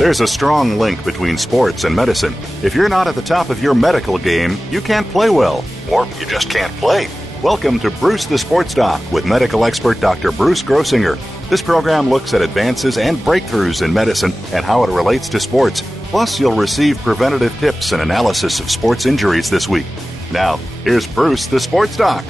There's a strong link between sports and medicine. If you're not at the top of your medical game, you can't play well, or you just can't play. Welcome to Bruce the Sports Doc with medical expert Dr. Bruce Grossinger. This program looks at advances and breakthroughs in medicine and how it relates to sports. Plus, you'll receive preventative tips and analysis of sports injuries this week. Now, here's Bruce the Sports Doc.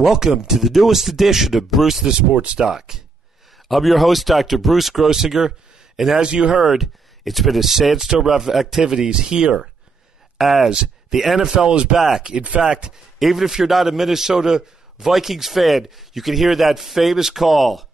Welcome to the newest edition of Bruce the Sports Doc. I'm your host, Dr. Bruce Grossinger, and as you heard, it's been a sandstorm of activities here as the NFL is back. In fact, even if you're not a Minnesota Vikings fan, you can hear that famous call.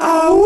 Ow!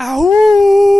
Ow!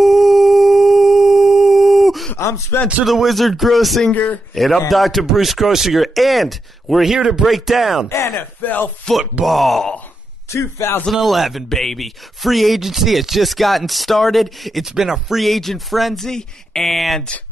I'm Spencer the Wizard Grossinger. And I'm Dr. Bruce Grossinger, and we're here to break down NFL football. 2011, baby. Free agency has just gotten started. It's been a free agent frenzy, and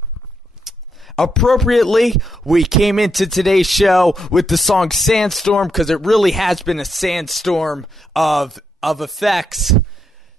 appropriately, we came into today's show with the song Sandstorm because it really has been a sandstorm of of effects.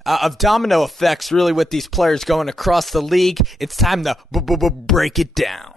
Uh, of domino effects, really, with these players going across the league. It's time to b- b- b- break it down.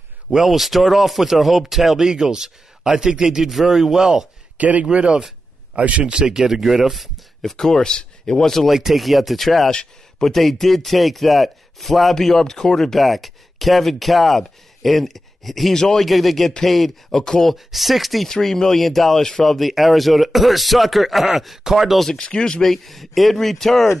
Well, we'll start off with our hometown Eagles. I think they did very well getting rid of, I shouldn't say getting rid of, of course. It wasn't like taking out the trash, but they did take that flabby armed quarterback, Kevin Kolb, and he's only going to get paid a cool $63 million from the Arizona Sucker Cardinals, excuse me, in return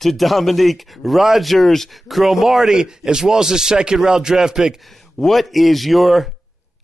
to Dominique Rodgers, Cromartie, as well as a second round draft pick. What is your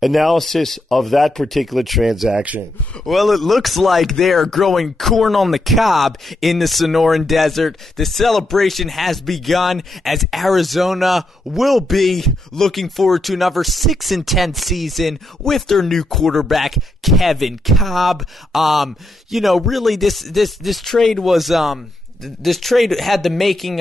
analysis of that particular transaction? Well, it looks like they are growing corn on the cob in the Sonoran Desert. The celebration has begun as Arizona will be looking forward to another 6 and 10 season with their new quarterback Kevin Kolb. Um, you know, really this this this trade was um this trade had the making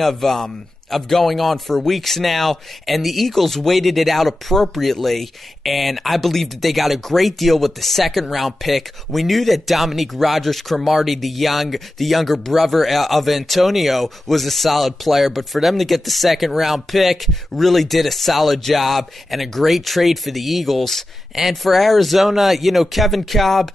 of um of going on for weeks now, and the Eagles waited it out appropriately, and I believe that they got a great deal with the second round pick. We knew that Dominique Rodgers Cromartie, the young, the younger brother uh, of Antonio, was a solid player, but for them to get the second round pick really did a solid job and a great trade for the Eagles. And for Arizona, you know, Kevin Kolb,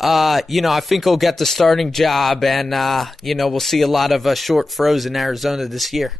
uh, you know, I think he'll get the starting job, and uh, you know, we'll see a lot of uh, short throws in Arizona this year.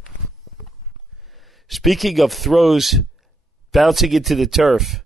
Speaking of throws bouncing into the turf,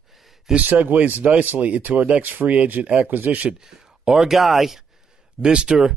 this segues nicely into our next free agent acquisition. Our guy, Mr.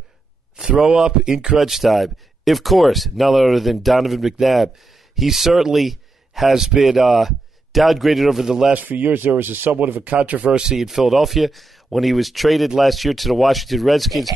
Throw Up in Crunch Time. Of course, none other than Donovan McNabb. He certainly has been uh, downgraded over the last few years. There was a somewhat of a controversy in Philadelphia when he was traded last year to the Washington Redskins.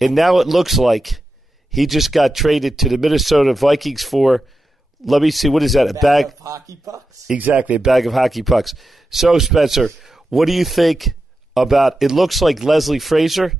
And now it looks like he just got traded to the Minnesota Vikings for – let me see. What is that? A bag, bag, of hockey pucks. Exactly, a bag of hockey pucks. So, Spencer, what do you think about? It looks like Leslie Frazier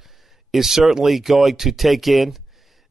is certainly going to take in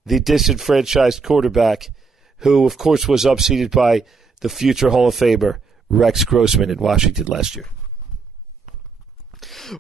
the disenfranchised quarterback, who, of course, was upseated by the future Hall of Famer Rex Grossman in Washington last year.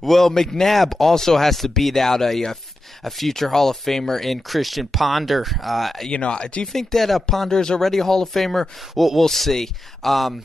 Well, McNabb also has to beat out a, a, future Hall of Famer in Christian Ponder. Uh, you know, do you think that uh, Ponder is already a Hall of Famer? We'll, we'll see. Um,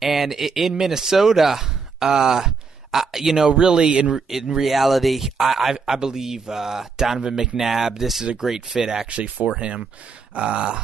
and in Minnesota, uh, you know, really, in in reality, I I, I believe uh, Donovan McNabb. This is a great fit actually for him. Uh,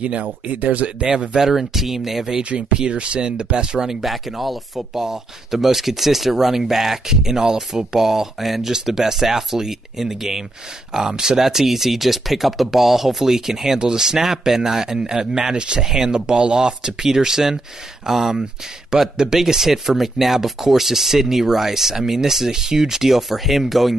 you know, there's a, they have a veteran team. They have Adrian Peterson, the best running back in all of football, the most consistent running back in all of football, and just the best athlete in the game. Um, so that's easy. Just pick up the ball. Hopefully, he can handle the snap and uh, and uh, manage to hand the ball off to Peterson. Um, but the biggest hit for McNabb, of course, is Sidney Rice. I mean, this is a huge deal for him going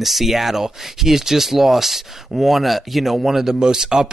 to Seattle. He has just lost one, uh, you know, one of the most up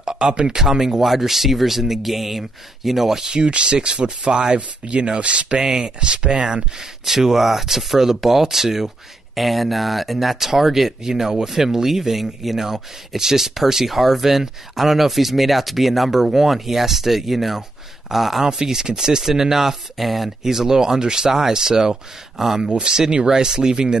up and coming wide receivers receivers in the game. You know, a huge six foot five, you know, span span to uh, to throw the ball to. And uh, and that target, you know, with him leaving, you know, it's just Percy Harvin. I don't know if he's made out to be a number one. He has to, you know, uh, I don't think he's consistent enough, and he's a little undersized. So um, with Sidney Rice leaving the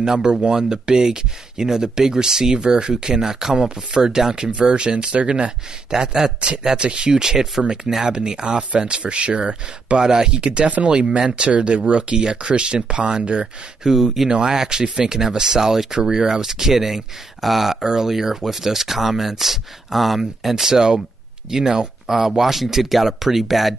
number one, the big, you know, the big receiver who can uh, come up with third down conversions, they're gonna that that that's a huge hit for McNabb in the offense for sure. But uh, he could definitely mentor the rookie uh, Christian Ponder, who you know I actually think can have a solid career. I was kidding uh, earlier with those comments, um, and so you know, uh, Washington got a pretty bad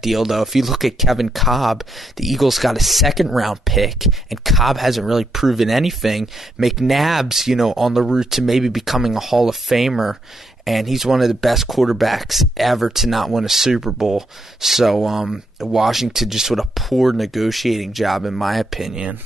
deal, though. If you look at Kevin Kolb, the Eagles got a second round pick, and Kolb hasn't really proven anything. McNabb's, you know, on the route to maybe becoming a Hall of Famer, and he's one of the best quarterbacks ever to not win a Super Bowl. So, um, Washington just with a poor negotiating job, in my opinion.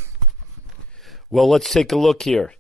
Well, let's take a look here.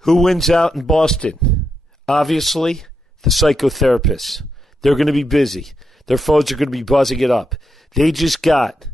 Who wins out in Boston? Obviously, the psychotherapists. They're going to be busy. Their phones are going to be buzzing it up. They just got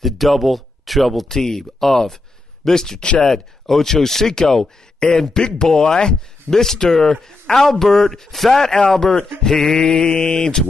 the double trouble team of Mr. Chad Ocho Ochocinco and big boy, Mr. Albert, Fat Albert Haynesworth.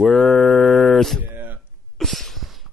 Yeah.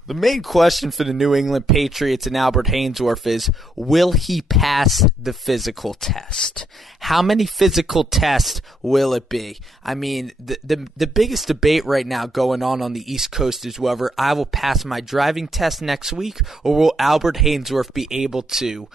The main question for the New England Patriots and Albert Haynesworth is will he pass the physical test? How many physical tests will it be? I mean, the, the, the biggest debate right now going on on the East Coast is whether I will pass my driving test next week or will Albert Haynesworth be able to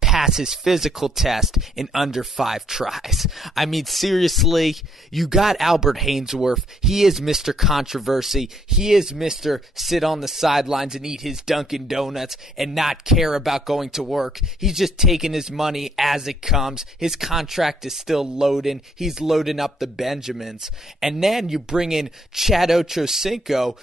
pass his physical test in under five tries. I mean, seriously, you got Albert Haynesworth. He is Mr. Controversy. He is Mr. Sit on the sidelines and eat his Dunkin' Donuts and not care about going to work. He's just taking his money as it comes. His contract is still loading. He's loading up the Benjamins. And then you bring in Chad Ochocinco,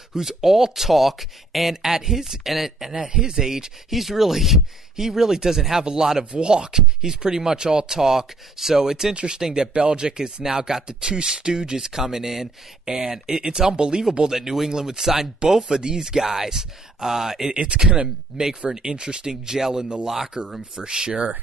who's all talk, and at his and at, and at his age, he's really he really doesn't have a lot of walk. He's pretty much all talk. So it's interesting that Belichick has now got the two stooges coming in, and it's unbelievable that New England would sign both of these guys. Uh, it's going to make for an interesting gel in the locker room for sure.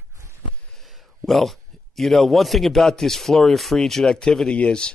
Well, you know, one thing about this flurry of free agent activity is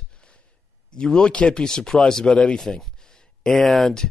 you really can't be surprised about anything. And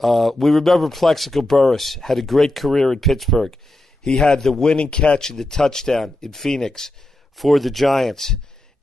uh, we remember Plaxico Burress had a great career in Pittsburgh. He had the winning catch and the touchdown in Phoenix for the Giants.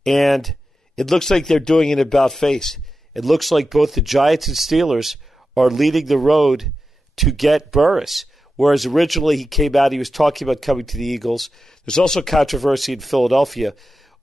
And it looks like they're doing it about face. It looks like both the Giants and Steelers are leading the road to get Burress. Whereas originally he came out, he was talking about coming to the Eagles. There's also controversy in Philadelphia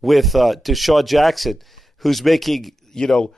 with uh, DeSean Jackson, who's making, you know,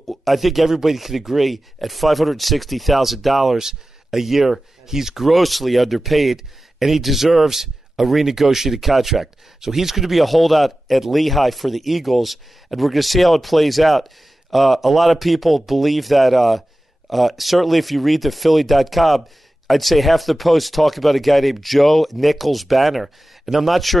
I think everybody can agree at $560,000 a year, he's grossly underpaid and he deserves a renegotiated contract. So he's going to be a holdout at Lehigh for the Eagles, and we're going to see how it plays out. Uh, a lot of people believe that, uh, uh, certainly if you read the Philly.com, I'd say half the posts talk about a guy named Joe Nichols Banner. And I'm not sure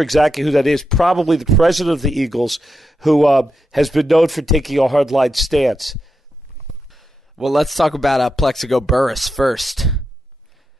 exactly who that is. Probably the president of the Eagles, who uh, has been known for taking a hardline stance. Well, let's talk about uh, Plaxico Burress first.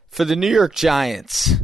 For the New York Giants,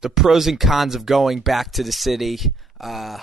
the pros and cons of going back to the city. Uh,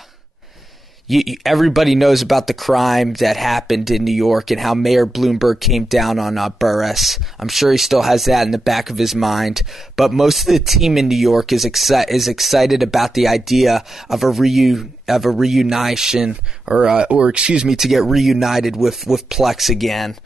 you, you, everybody knows about the crime that happened in New York and how Mayor Bloomberg came down on uh, Burress. I'm sure he still has that in the back of his mind. But most of the team in New York is exci- is excited about the idea of a reu- of a reunition, or uh, or excuse me, to get reunited with with Plex again.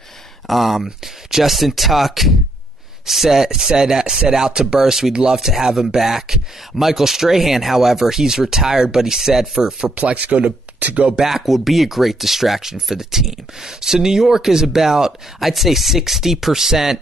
Um, Justin Tuck said said said out to Burress we'd love to have him back. Michael Strahan, however, he's retired, but he said for for Plaxico to to go back would be a great distraction for the team. So New York is about I'd say sixty percent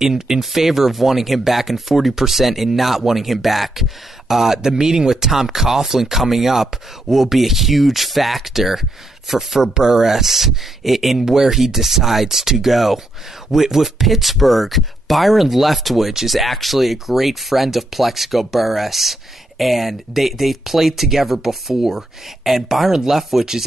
in in favor of wanting him back and forty percent in not wanting him back. Uh, the meeting with Tom Coughlin coming up will be a huge factor for for Burress in, in where he decides to go. With, with Pittsburgh, Byron Leftwich is actually a great friend of Plaxico Burress, and they they've played together before. And Byron Leftwich is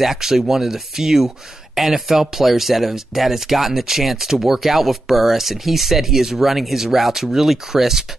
actually one of the few NFL players that have that has gotten the chance to work out with Burress, and he said he is running his routes really crisp.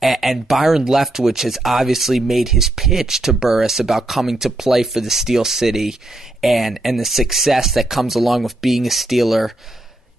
And, and Byron Leftwich has obviously made his pitch to Burress about coming to play for the Steel City and and the success that comes along with being a Steeler.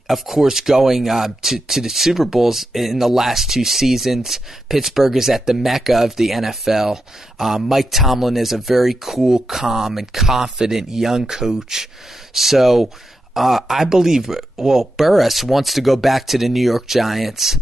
Of course, going uh, to to the Super Bowls in the last two seasons. Pittsburgh is at the mecca of the NFL. Um, Mike Tomlin is a very cool, calm, and confident young coach. So uh, I believe, well, Burress wants to go back to the New York Giants,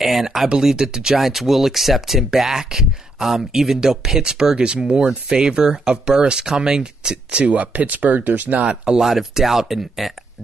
and I believe that the Giants will accept him back. Um, even though Pittsburgh is more in favor of Burress coming to, to uh, Pittsburgh, there's not a lot of doubt in,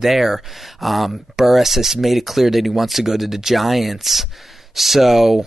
there. Um, Burress has made it clear that he wants to go to the Giants. So,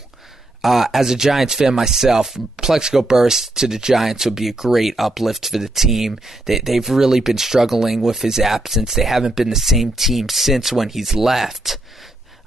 uh, as a Giants fan myself, Plaxico Burress to the Giants would be a great uplift for the team. They, they've really been struggling with his absence. They haven't been the same team since when he's left.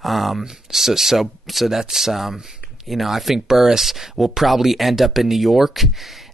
Um, so, so, so that's um, you know, I think Burress will probably end up in New York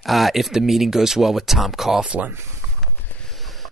uh, if the meeting goes well with Tom Coughlin.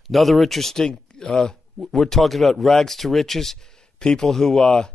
Another interesting, uh, we're talking about rags to riches, people who uh,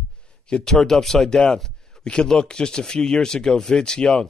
get turned upside down. We could look just a few years ago, Vince Young,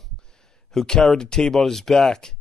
who carried the team on his back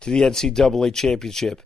to the NCAA championship.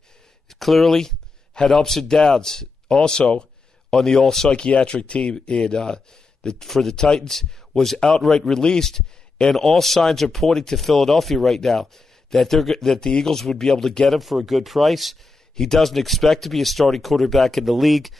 Clearly had ups and downs also on the all psychiatric team in uh, the, for the Titans was outright released, and all signs are pointing to Philadelphia right now that they're that the Eagles would be able to get him for a good price. He doesn't expect to be a starting quarterback in the league.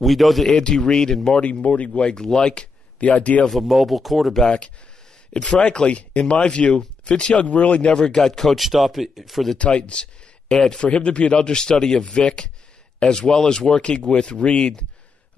We know that Andy Reid and Marty Mornhinweg like the idea of a mobile quarterback. And frankly, in my view, Vince Young really never got coached up for the Titans. And for him to be an understudy of Vic, as well as working with Reid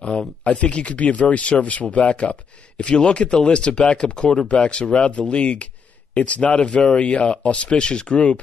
um, I think he could be a very serviceable backup. If you look at the list of backup quarterbacks around the league, it's not a very uh, auspicious group.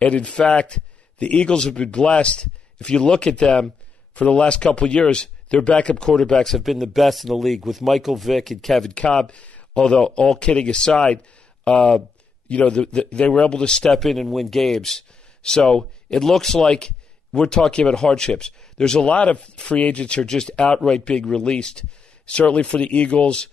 And in fact, the Eagles have been blessed. If you look at them for the last couple years, their backup quarterbacks have been the best in the league with Michael Vick and Kevin Kolb. Although, all kidding aside, uh, you know, the, the, they were able to step in and win games. So it looks like we're talking about hardships. There's a lot of free agents who are just outright being released. Certainly for the Eagles,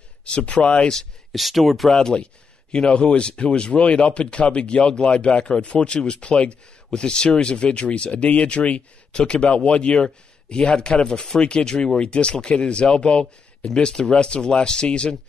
surprise is Stewart Bradley, you know, who is who is really an up and coming young linebacker. Unfortunately, was plagued with a series of injuries. A knee injury took him about one year. He had kind of a freak injury where he dislocated his elbow and missed the rest of last season.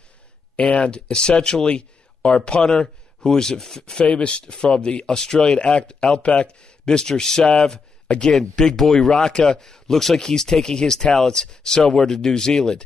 And essentially, our punter, who is f- famous from the Australian act, outback, Mr. Sav Again, big boy Rocca looks like he's taking his talents somewhere to New Zealand.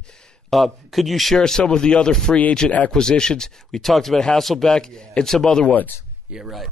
Uh, could you share some of the other free agent acquisitions? We talked about Hasselbeck yeah. and some other ones. Yeah, right.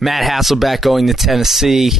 Matt Hasselbeck going to Tennessee.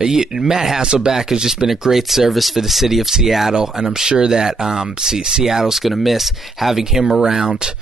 Uh, Matt Hasselbeck has just been a great service for the city of Seattle, and I'm sure that um, Seattle's going to miss having him around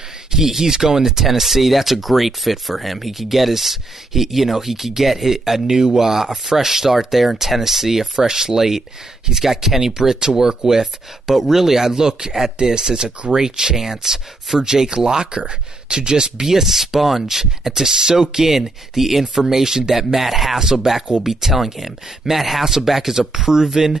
he he's going to Tennessee. That's a great fit for him. He could get his he you know he could get a new uh, a fresh start there in Tennessee, a fresh slate. He's got Kenny Britt to work with, but really I look at this as a great chance for Jake Locker to just be a sponge and to soak in the information that Matt Hasselbeck will be telling him. Matt Hasselbeck is a proven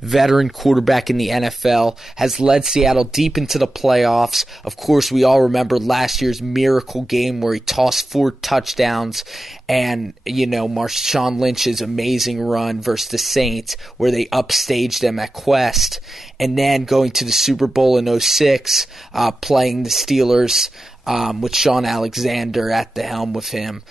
veteran quarterback in the NFL, has led Seattle deep into the playoffs. Of course, we all remember last last year's miracle game where he tossed four touchdowns and, you know, Marshawn Lynch's amazing run versus the Saints where they upstaged them at Qwest. And then going to the Super Bowl in 06, uh, playing the Steelers. Um, with Shaun Alexander at the helm with him.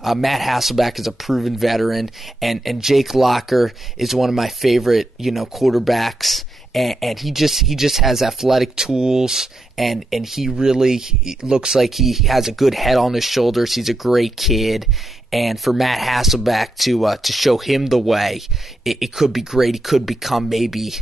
Uh, Matt Hasselbeck is a proven veteran, and, and Jake Locker is one of my favorite, you know, quarterbacks and, and, he just he just has athletic tools and and he really he looks like he has a good head on his shoulders. He's a great kid, and for Matt Hasselbeck to uh, to show him the way, it, it, could be great. He could become maybe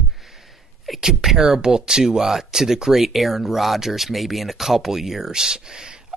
comparable to uh, to the great Aaron Rodgers maybe in a couple years.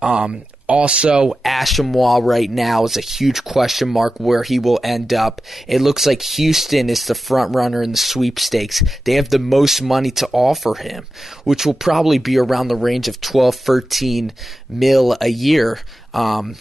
Um, also, Asomugha right now is a huge question mark where he will end up. It looks like Houston is the front runner in the sweepstakes. They have the most money to offer him, which will probably be around the range of 12, 13 mil a year. Um,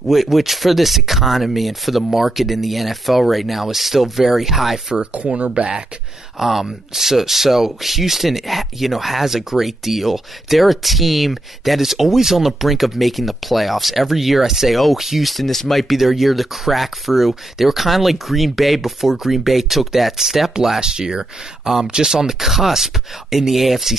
which for this economy and for the market in the NFL right now is still very high for a cornerback. Um, so, so Houston, you know, has a great deal. They're a team that is always on the brink of making the playoffs. Every year I say, oh, Houston, this might be their year to crack through. They were kind of like Green Bay before Green Bay took that step last year, um, just on the cusp in the AFC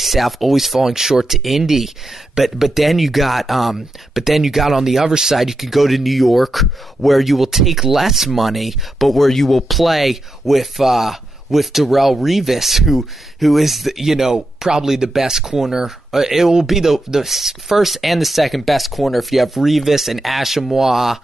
South, always falling short to Indy. But, but then you got, um, but then you got on the other side, you could go to New York, where you will take less money, but where you will play with uh, with Darrelle Revis, who who is the, you know probably the best corner. Uh, it will be the the first and the second best corner if you have Revis and Asomugha.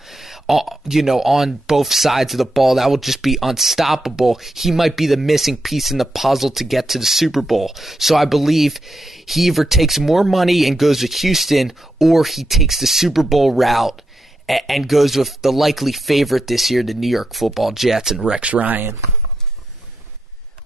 Uh, you know, on both sides of the ball, that will just be unstoppable. He might be the missing piece in the puzzle to get to the Super Bowl. So I believe he either takes more money and goes with Houston, or he takes the Super Bowl route and goes with the likely favorite this year, the New York Football Jets and Rex Ryan.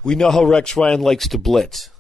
We know how Rex Ryan likes to blitz.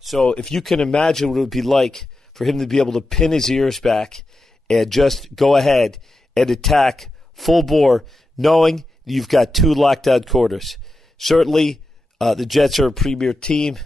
So if you can imagine what it would be like for him to be able to pin his ears back and just go ahead and attack full bore, knowing you've got two lockdown quarters. Certainly, uh, the Jets are a premier team,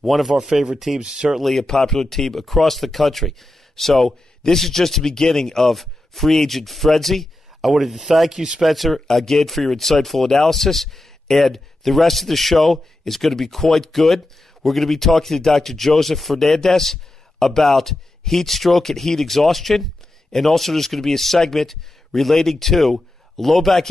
one of our favorite teams, certainly a popular team across the country. So this is just the beginning of free agent frenzy. I wanted to thank you, Spencer, again for your insightful analysis. And the rest of the show is going to be quite good. We're going to be talking to Dr. Joseph Fernandez about heat stroke and heat exhaustion. And also, there's going to be a segment relating to low back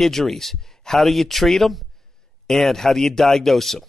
injuries. How do you treat them? And how do you diagnose them?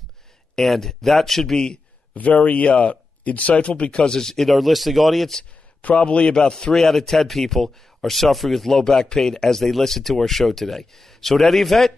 And that should be very uh, insightful because in our listening audience, probably about three out of ten people are suffering with low back pain as they listen to our show today. So, in any event,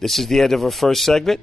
this is the end of our first segment.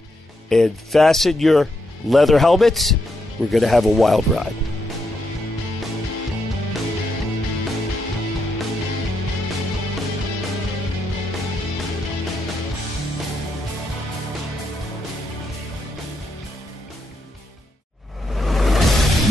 And fasten your leather helmets. We're going to have a wild ride.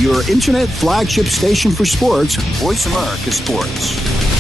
your internet flagship station for sports, Voice America Sports.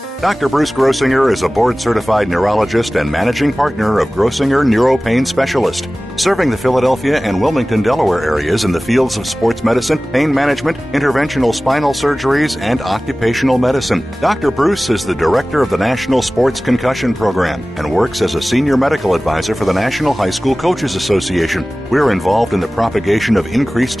Dr. Bruce Grossinger is a board certified neurologist and managing partner of Grossinger Neuropain Specialist, serving the Philadelphia and Wilmington, Delaware areas in the fields of sports medicine, pain management, interventional spinal surgeries, and occupational medicine. Dr. Bruce is the director of the National Sports Concussion Program and works as a senior medical advisor for the National High School Coaches Association. We're involved in the propagation of increased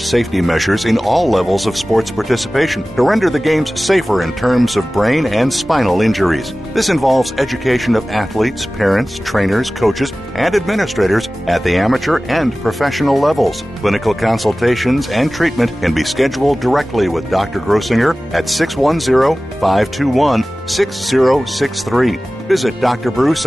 safety measures in all levels of sports participation to render the games safer in terms of brain and spinal injuries. This involves education of athletes, parents, trainers, coaches, and administrators at the amateur and professional levels. Clinical consultations and treatment can be scheduled directly with Dr. Grossinger at 610 521 6063. Visit Dr. Bruce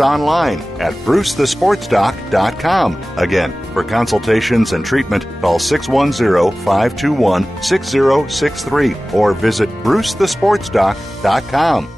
online at brucethesportsdoc.com. Again, for consultations and treatment, call 610 521 6063 or visit brucethesportsdoc.com.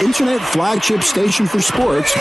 your internet flagship station for sports.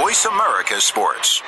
Voice America Sports.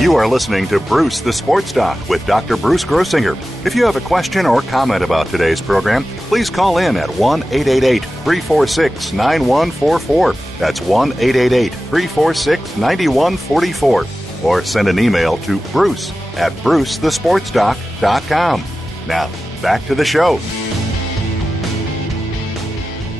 You are listening to Bruce the Sports Doc with Dr. Bruce Grossinger. If you have a question or comment about today's program, please call in at 1 888 346 9144. That's 1 888 346 9144. Or send an email to bruce at brucethesportsdoc.com. Now, back to the show.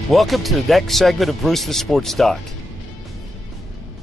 Welcome to the next segment of Bruce the Sports Doc.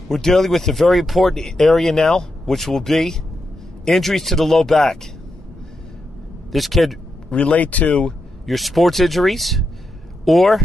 We're dealing with a very important area now, which will be injuries to the low back. This can relate to your sports injuries or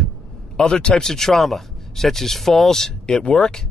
other types of trauma, such as falls at work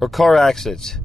or car accidents.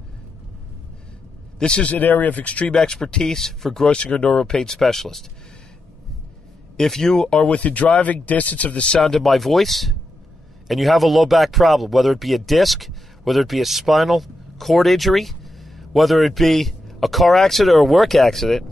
This is an area of extreme expertise for Grossinger Neuropain Specialist. If you are within driving distance of the sound of my voice and you have a low back problem, whether it be a disc, whether it be a spinal cord injury, whether it be a car accident or a work accident,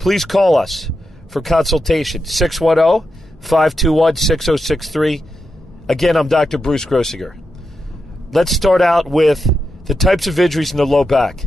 please call us for consultation 610 521 6063. Again, I'm Dr. Bruce Grossinger. Let's start out with the types of injuries in the low back.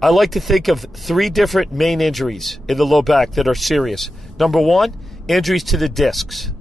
I like to think of three different main injuries in the low back that are serious. Number one, injuries to the discs.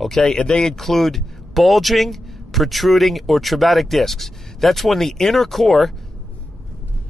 Okay, and they include bulging, protruding, or traumatic discs. That's when the inner core,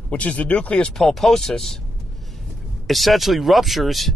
which is the nucleus pulposus, essentially ruptures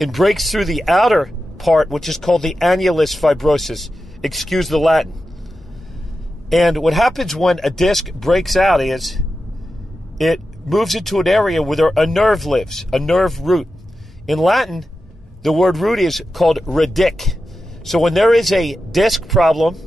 and breaks through the outer part, which is called the annulus fibrosus. Excuse the Latin. And what happens when a disc breaks out is it moves into an area where a nerve lives, a nerve root. In Latin, the word root is called radic. So when there is a disc problem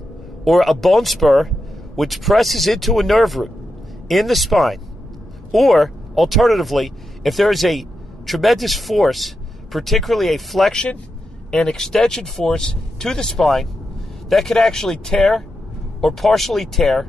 or a bone spur which presses into a nerve root in the spine, or alternatively, if there is a tremendous force, particularly a flexion and extension force to the spine, that could actually tear or partially tear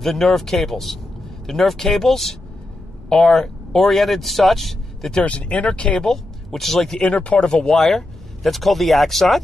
the nerve cables. The nerve cables are oriented such that there's an inner cable, which is like the inner part of a wire, that's called the axon,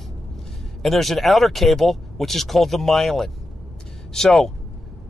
and there's an outer cable, which is called the myelin. So,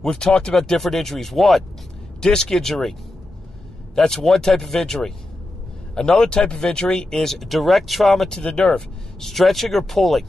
we've talked about different injuries. One, disc injury. That's one type of injury. Another type of injury is direct trauma to the nerve, stretching or pulling.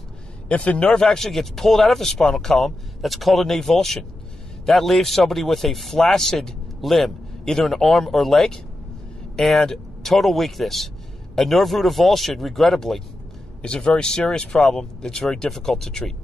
If the nerve actually gets pulled out of the spinal column, that's called an avulsion. That leaves somebody with a flaccid limb, either an arm or leg, and total weakness. A nerve root avulsion, regrettably, is a very serious problem that's very difficult to treat.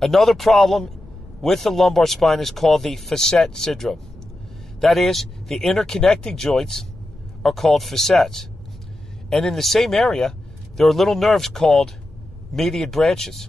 Another problem with the lumbar spine is called the facet syndrome. That is, the interconnecting joints are called facets. And in the same area, there are little nerves called median branches.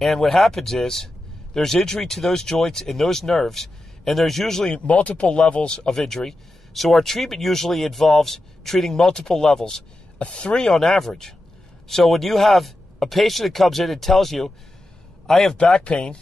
And what happens is there's injury to those joints and those nerves, and there's usually multiple levels of injury. So our treatment usually involves treating multiple levels, a three on average. So when you have a patient that comes in and tells you, I have back pain,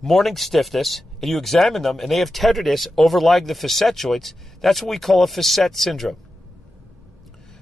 morning stiffness, and you examine them and they have tenderness overlying the facet joints, that's what we call a facet syndrome.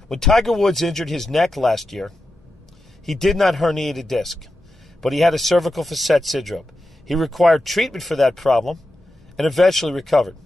When Tiger Woods injured his neck last year, he did not herniate a disc, but he had a cervical facet syndrome. He required treatment for that problem and eventually recovered.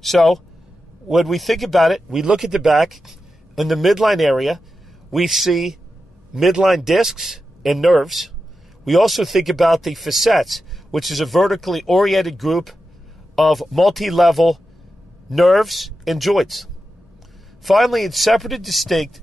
So, when we think about it, we look at the back, in the midline area, we see midline discs and nerves. We also think about the facets, which is a vertically oriented group of multi level nerves and joints. Finally, it's separate and distinct,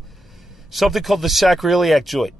something called the sacroiliac joint.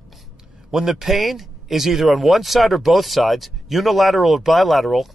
When the pain is either on one side or both sides, unilateral or bilateral,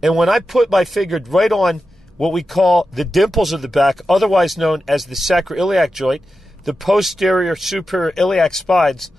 and when I put my finger right on what we call the dimples of the back, otherwise known as the sacroiliac joint, the posterior superior iliac spines,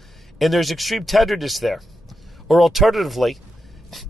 and there's extreme tenderness there. Or alternatively,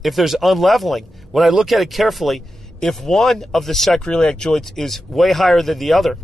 if there's unleveling, when I look at it carefully, if one of the sacroiliac joints is way higher than the other,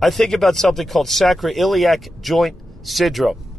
I think about something called sacroiliac joint syndrome.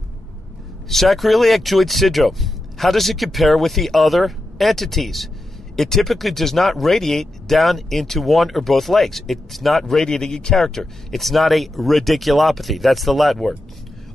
Sacroiliac joint syndrome. How does it compare with the other entities? It typically does not radiate down into one or both legs. It's not radiating in character. It's not a radiculopathy. That's the Latin word.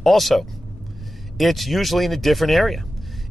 Also, it's usually in a different area.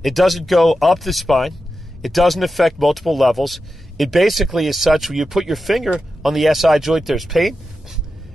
It doesn't go up the spine. It doesn't affect multiple levels. It basically is such when you put your finger on the SI joint, there's pain.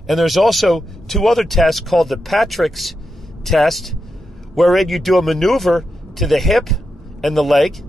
And there's also two other tests called the Patrick's test, wherein you do a maneuver to the hip and the leg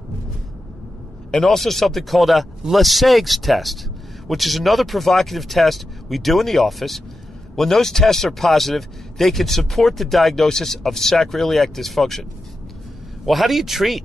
and also something called a Lasègue's test, which is another provocative test we do in the office. When those tests are positive, they can support the diagnosis of sacroiliac dysfunction. Well, how do you treat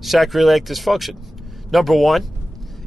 sacroiliac dysfunction? Number one,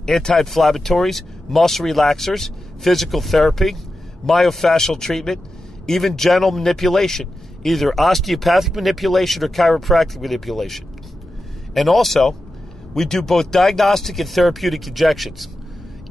anti inflammatories, muscle relaxers, physical therapy, myofascial treatment, even gentle manipulation, either osteopathic manipulation or chiropractic manipulation. And also, we do both diagnostic and therapeutic injections.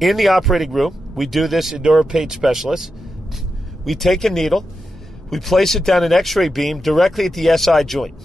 In the operating room, we do this in neuropain specialists. We take a needle, we place it down an x ray beam directly at the SI joint,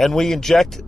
and we inject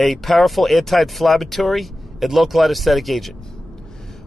a powerful anti inflammatory and local anesthetic agent.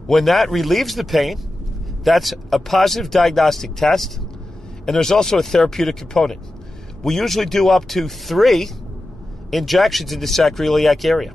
When that relieves the pain, that's a positive diagnostic test, and there's also a therapeutic component. We usually do up to three injections in the sacroiliac area.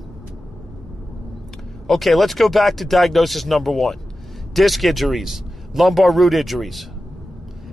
Okay, let's go back to diagnosis number one disc injuries, lumbar root injuries.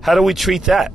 How do we treat that?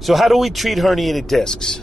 So, how do we treat herniated discs?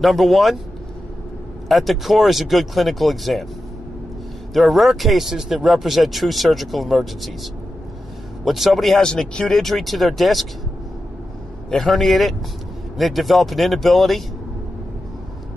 Number one, at the core is a good clinical exam. There are rare cases that represent true surgical emergencies. When somebody has an acute injury to their disc, they herniate it, and they develop an inability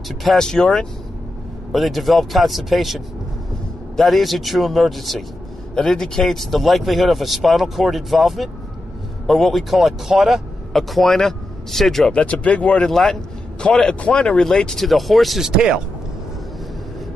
to pass urine, or they develop constipation, that is a true emergency. That indicates the likelihood of a spinal cord involvement, or what we call a cauda equina syndrome. That's a big word in Latin. Cauda equina relates to the horse's tail.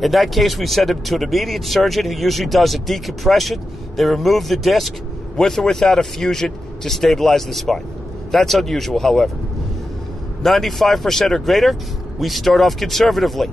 In that case, we send him to an immediate surgeon who usually does a decompression. They remove the disc with or without a fusion to stabilize the spine. That's unusual, however. 95% or greater, we start off conservatively.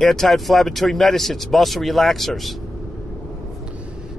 Anti inflammatory medicines, muscle relaxers,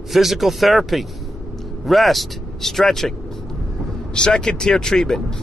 physical therapy, rest, stretching. Second tier treatment,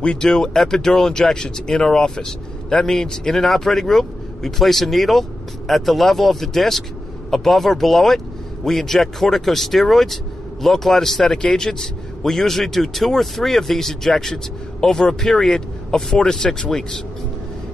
we do epidural injections in our office. That means in an operating room, we place a needle at the level of the disc, above or below it. We inject corticosteroids, local anesthetic agents. We usually do two or three of these injections over a period of four to six weeks.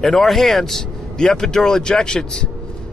In our hands, the epidural injections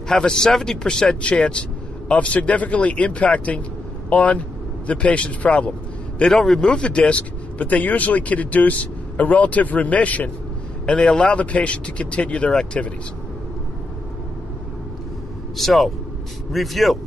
have a 70% chance of significantly impacting on the patient's problem. They don't remove the disc, but they usually can induce a relative remission and they allow the patient to continue their activities. So, review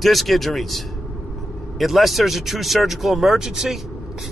disc injuries. Unless there's a true surgical emergency,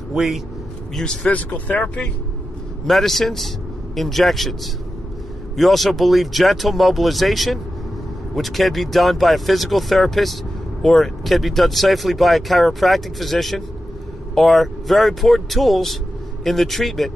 we use physical therapy, medicines, injections. We also believe gentle mobilization, which can be done by a physical therapist or can be done safely by a chiropractic physician, are very important tools in the treatment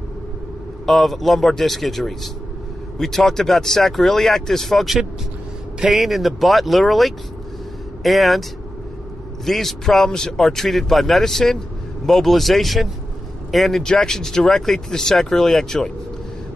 of lumbar disc injuries. We talked about sacroiliac dysfunction, pain in the butt, literally, and these problems are treated by medicine, mobilization, and injections directly to the sacroiliac joint.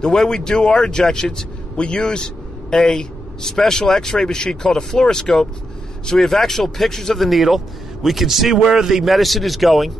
The way we do our injections, we use a special x ray machine called a fluoroscope. So we have actual pictures of the needle. We can see where the medicine is going,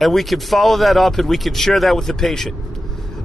and we can follow that up and we can share that with the patient.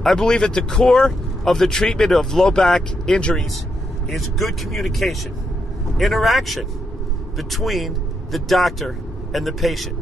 I believe at the core of the treatment of low back injuries is good communication, interaction between the doctor and the patient.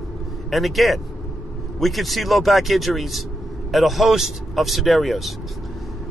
And again, we can see low back injuries at a host of scenarios.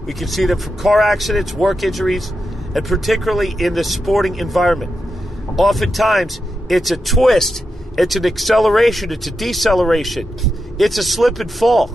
We can see them from car accidents, work injuries, and particularly in the sporting environment. Oftentimes, it's a twist, it's an acceleration, it's a deceleration, it's a slip and fall.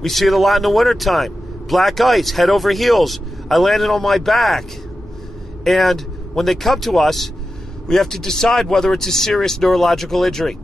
We see it a lot in the wintertime. Black ice, head over heels. I landed on my back. And when they come to us, we have to decide whether it's a serious neurological injury.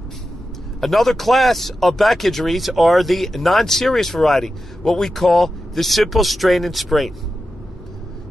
Another class of back injuries are the non serious variety, what we call the simple strain and sprain.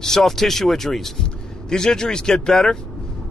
Soft tissue injuries. These injuries get better,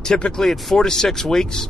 typically in four to six weeks.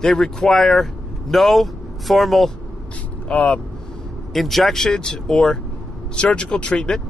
They require no formal um, injections or surgical treatment.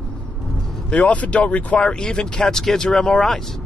They often don't require even CAT scans or MRIs.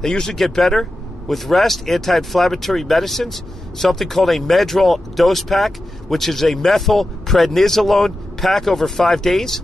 They usually get better with rest, anti inflammatory medicines, something called a Medrol dose pack, which is a methyl prednisolone pack over five days,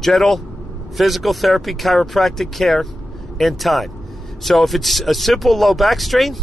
gentle physical therapy, chiropractic care, and time. So if it's a simple low back strain,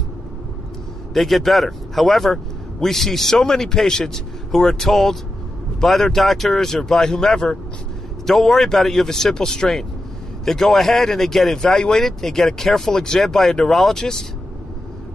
they get better. However, we see so many patients who are told by their doctors or by whomever, don't worry about it, you have a simple strain. They go ahead and they get evaluated. They get a careful exam by a neurologist.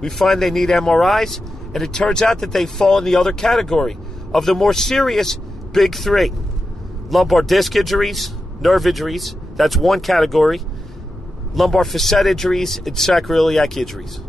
We find they need MRIs, and it turns out that they fall in the other category of the more serious big three lumbar disc injuries, nerve injuries. That's one category. Lumbar facet injuries and sacroiliac injuries.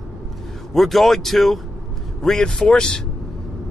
We're going to reinforce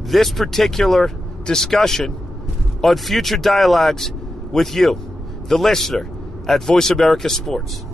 this particular discussion on future dialogues with you, the listener at Voice America Sports.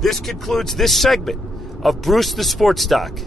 This concludes this segment of Bruce the Sports Doc.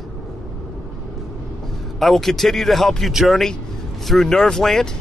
I will continue to help you journey through Nerveland.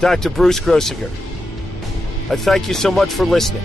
Dr. Bruce Grossinger. I thank you so much for listening.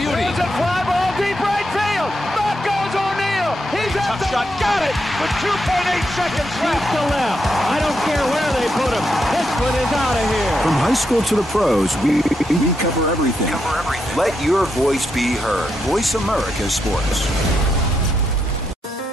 beauty. It's a fly ball deep right field. That goes O'Neill. He's at Tough shot. Got it with 2.8 seconds left. to left. I don't care where they put him. This one is out of here. From high school to the pros, we, we cover everything. Cover everything. Let your voice be heard. Voice America Sports.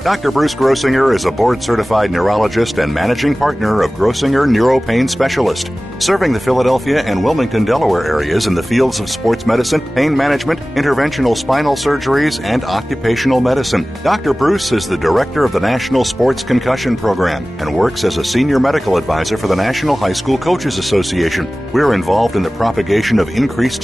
Dr. Bruce Grossinger is a board certified neurologist and managing partner of Grossinger Neuropain Specialist serving the Philadelphia and Wilmington, Delaware areas in the fields of sports medicine, pain management, interventional spinal surgeries, and occupational medicine. Dr. Bruce is the director of the National Sports Concussion Program and works as a senior medical advisor for the National High School Coaches Association. We're involved in the propagation of increased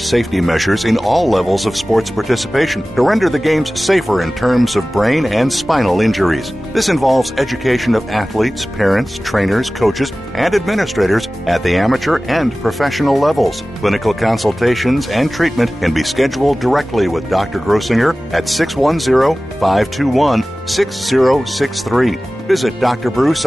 safety measures in all levels of sports participation to render the games safer in terms of brain and spinal injuries. This involves education of athletes, parents, trainers, coaches, and administrators at the amateur and professional levels. Clinical consultations and treatment can be scheduled directly with Dr. Grossinger at 610 521 6063. Visit Dr. Bruce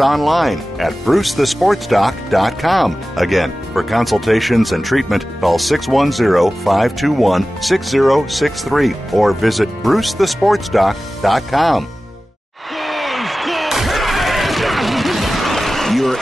online at brucethesportsdoc.com. Again, for consultations and treatment, call 610 521 6063 or visit brucethesportsdoc.com.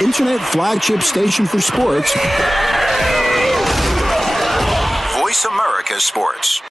internet flagship station for sports. Voice America Sports.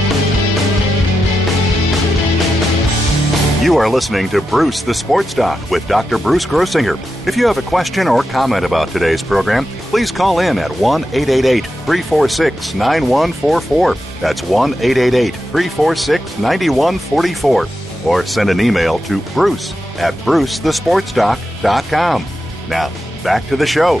You are listening to Bruce the Sports Doc with Dr. Bruce Grossinger. If you have a question or comment about today's program, please call in at 1 888 346 9144. That's 1 888 346 9144. Or send an email to bruce at brucethesportsdoc.com. Now, back to the show.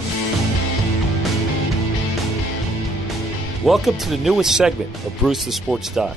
Welcome to the newest segment of Bruce the Sports Doc.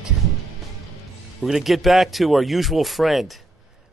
We're going to get back to our usual friend,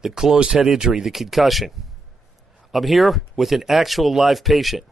the closed head injury, the concussion. I'm here with an actual live patient.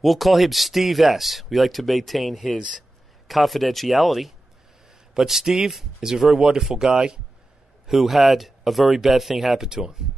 We'll call him Steve S. We like to maintain his confidentiality. But Steve is a very wonderful guy who had a very bad thing happen to him.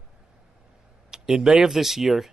In May of this year,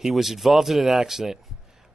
he was involved in an accident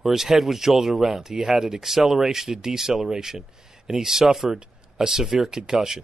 where his head was jolted around. He had an acceleration and deceleration, and he suffered a severe concussion.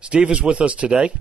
Steve is with us today,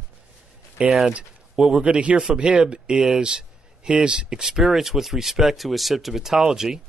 and what we're going to hear from him is his experience with respect to his symptomatology,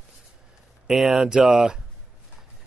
and uh,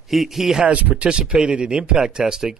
he he has participated in ImPACT testing,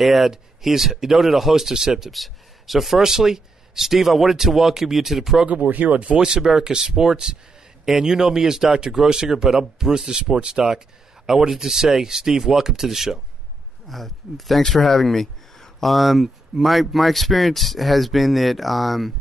and he's noted a host of symptoms. So, firstly, Steve, I wanted to welcome you to the program. We're here on Voice America Sports, and you know me as Dr. Grossinger, but I'm Bruce the Sports Doc. I wanted to say, Steve, welcome to the show. Uh, thanks for having me. Um, my my experience has been that um,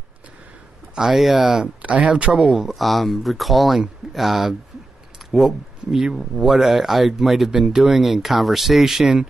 I uh, I have trouble um, recalling uh, what you, what I, I might have been doing in conversation,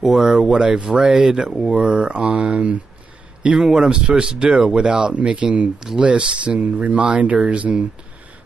or what I've read, or um, even what I'm supposed to do without making lists and reminders and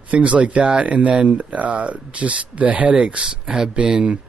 things like that. And then uh, just the headaches have been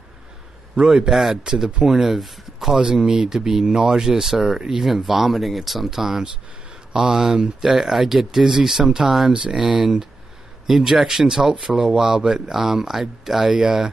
really bad to the point of causing me to be nauseous or even vomiting it sometimes. Um, I, I, get dizzy sometimes, and the injections help for a little while, but um, I, I, uh,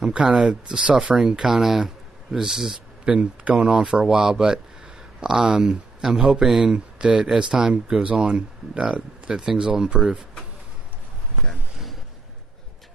I'm kind of suffering. Kind of this has been going on for a while, but um, I'm hoping that as time goes on, uh, that things will improve. Okay.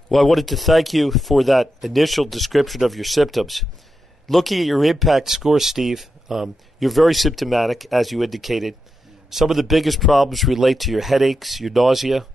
Well, I wanted to thank you for that initial description of your symptoms. Looking at your ImPACT score, Steve, um, you're very symptomatic, as you indicated. Some of the biggest problems relate to your headaches, your nausea.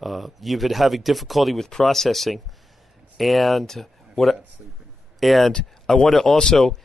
Uh, you've been having difficulty with processing, and what I, and I want to also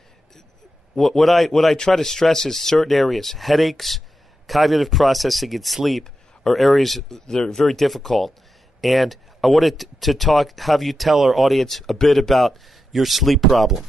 what, what I what I try to stress is certain areas, headaches, cognitive processing, and sleep are areas that are very difficult, and I wanted to talk, have you tell our audience a bit about your sleep problem.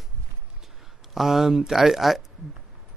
Um, I,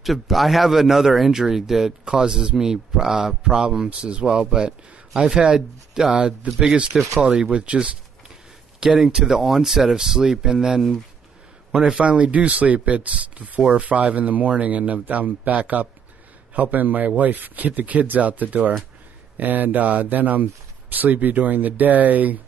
I, I have another injury that causes me uh, problems as well, but I've had uh, the biggest difficulty with just getting to the onset of sleep, and then when I finally do sleep, it's four or five in the morning, and I'm, back up helping my wife get the kids out the door, and uh, then I'm sleepy during the day,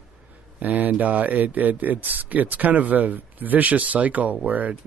and uh, it, it it's it's kind of a vicious cycle where it,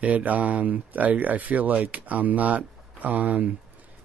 it um, I, I feel like I'm not um,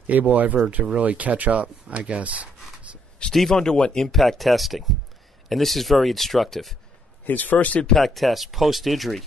able ever to really catch up. I guess. Steve underwent ImPACT testing, and this is very instructive. His first ImPACT test post injury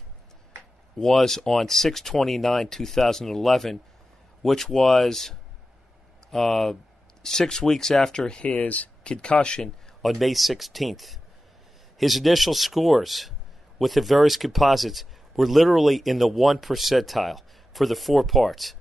was on 629 2011, which was uh, six weeks after his concussion on May 16th. His initial scores with the various composites were literally in the one percentile for the four parts,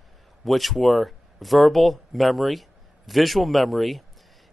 which were verbal memory, visual memory,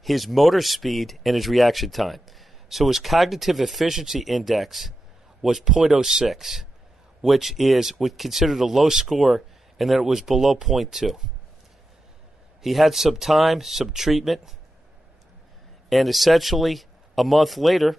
his motor speed, and his reaction time. So his cognitive efficiency index was 0.06, which is considered a low score, and that it was below 0.2. He had some time, some treatment, and essentially a month later,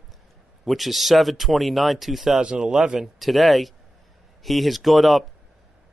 which is 729 2011, today, he has gone up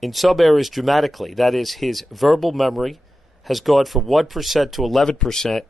in some areas dramatically. That is, his verbal memory has gone from 1% to 11%.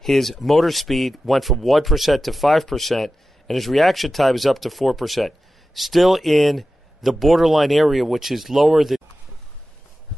His motor speed went from 1% to 5%, and his reaction time is up to 4%. Still in the borderline area, which is lower than.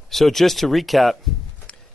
So, just to recap,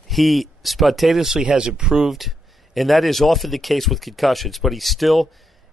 he spontaneously has improved, and that is often the case with concussions, but he's still,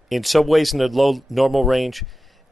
in some ways, in the low normal range.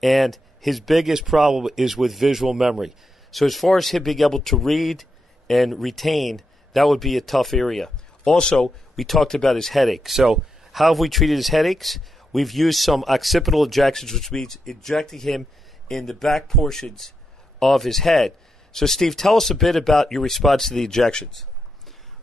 And his biggest problem is with visual memory. So, as far as him being able to read and retain, that would be a tough area. Also, we talked about his headache. So, how have we treated his headaches? We've used some occipital injections, which means injecting him in the back portions of his head. So, Steve, tell us a bit about your response to the injections.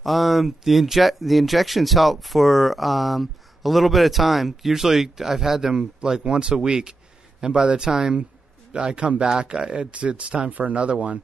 Um, the inject the injections help for um, a little bit of time. Usually, I've had them like once a week, and by the time I come back, it's it's time for another one.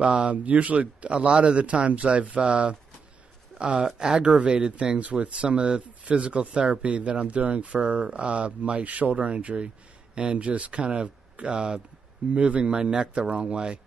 Um, usually, a lot of the times I've uh, uh, aggravated things with some of the physical therapy that I'm doing for uh, my shoulder injury, and just kind of uh, moving my neck the wrong way.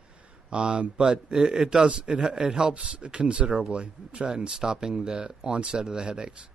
Um, but it, it, does it it helps considerably in stopping the onset of the headaches.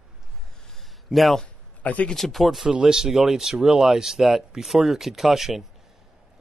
Now, I think it's important for the listening audience to realize that before your concussion,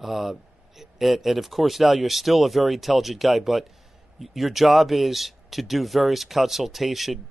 uh, and, and, of course now you're still a very intelligent guy, but your job is to do various consultation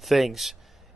things,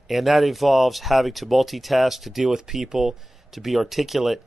and that involves having to multitask, to deal with people, to be articulate.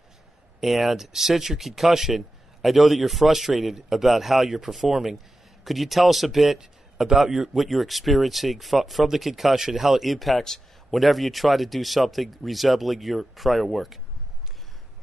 And since your concussion, I know that you're frustrated about how you're performing. Could you tell us a bit about your, what you're experiencing from the concussion, how it impacts whenever you try to do something resembling your prior work?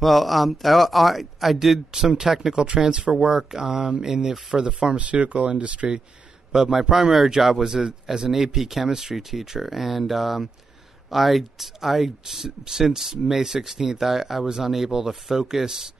Well, um, I, I, I did some technical transfer work um, in the for the pharmaceutical industry, but my primary job was a, as an AP chemistry teacher, and um, I I since May sixteenth I, I was unable to focus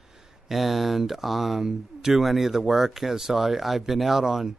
and um, do any of the work, so I, I've been out on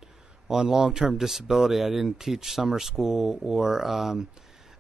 on long term disability. I didn't teach summer school or um,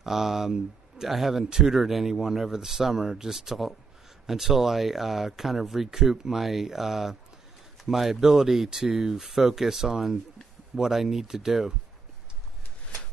um, I haven't tutored anyone over the summer just to until I uh, kind of recoup my uh, my ability to focus on what I need to do.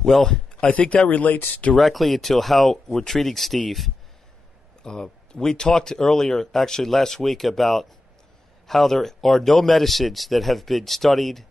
Well, I think that relates directly to how we're treating Steve. Uh, we talked earlier, actually last week, about how there are no medicines that have been studied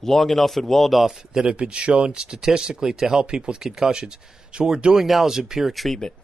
long enough and well enough that have been shown statistically to help people with concussions. So what we're doing now is empiric treatment.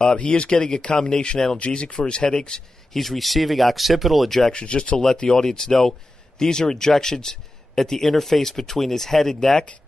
Uh, he is getting a combination analgesic for his headaches. He's receiving occipital injections, just to let the audience know. These are injections at the interface between his head and neck.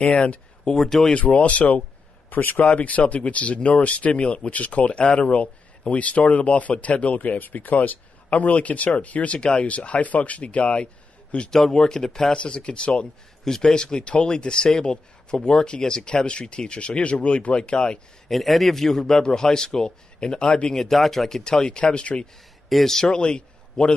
And what we're doing is we're also prescribing something which is a neurostimulant, which is called Adderall. And we started him off on 10 milligrams because I'm really concerned. Here's a guy who's a high functioning guy who's done work in the past as a consultant, who's basically totally disabled from working as a chemistry teacher. So here's a really bright guy. And any of you who remember high school, and I being a doctor, I can tell you chemistry is certainly one of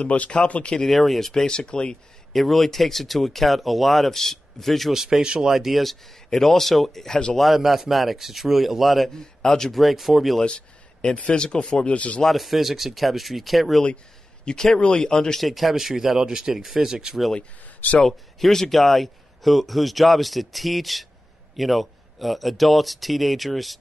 the most complicated areas. Basically, it really takes into account a lot of visual spatial ideas. It also has a lot of mathematics. It's really a lot of algebraic formulas and physical formulas. There's a lot of physics in chemistry. You can't really you can't really understand chemistry without understanding physics, really. So here's a guy who whose job is to teach you know, uh, adults, teenagers,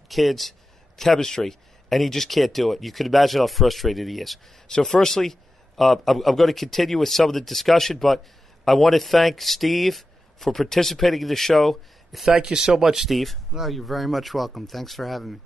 kids, chemistry, and he just can't do it. You can imagine how frustrated he is. So, firstly, uh, I'm, I'm, going to continue with some of the discussion, but I want to thank Steve for participating in the show. Thank you so much, Steve. Oh, you're very much welcome. Thanks for having me.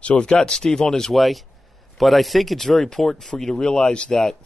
So we've got Steve on his way, but I think it's very important for you to realize that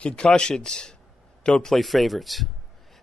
concussions don't play favorites.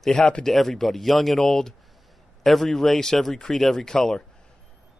They happen to everybody, young and old, every race, every creed, every color.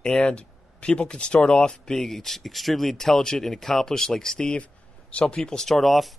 And people can start off being ex- extremely intelligent and accomplished, like Steve. Some people start off,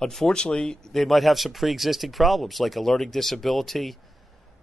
unfortunately, they might have some pre existing problems, like a learning disability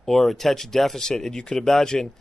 or attention deficit. And you could imagine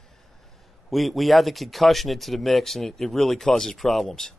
we, we add the concussion into the mix, and it, it really causes problems.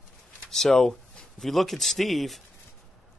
So if you look at Steve,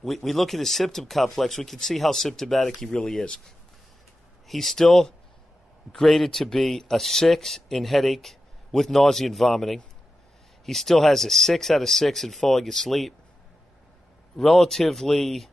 we, we look at his symptom complex, we can see how symptomatic he really is. He's still graded to be a six in headache with nausea and vomiting. He still has a six out of six in falling asleep. Relatively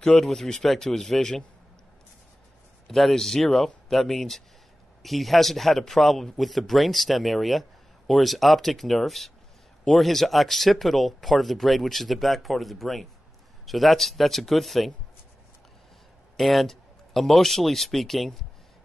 good with respect to his vision. That is zero. That means he hasn't had a problem with the brainstem area or his optic nerves or his occipital part of the brain, which is the back part of the brain. So that's that's a good thing. And emotionally speaking,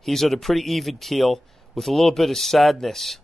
he's on a pretty even keel with a little bit of sadness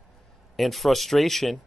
and frustration,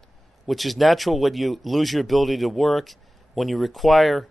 which is natural when you lose your ability to work, when you require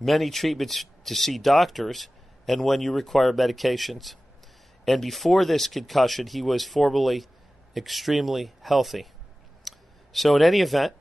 many treatments to see doctors, and when you require medications. And before this concussion, he was formerly extremely healthy. So, in any event,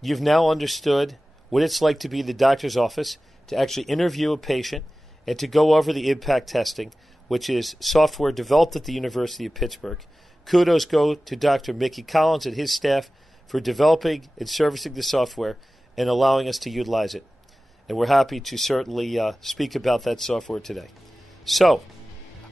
you've now understood what it's like to be the doctor's office, to actually interview a patient, and to go over the ImPACT testing, which is software developed at the University of Pittsburgh. Kudos go to Dr. Mickey Collins and his staff for developing and servicing the software and allowing us to utilize it. And we're happy to certainly uh, speak about that software today. So,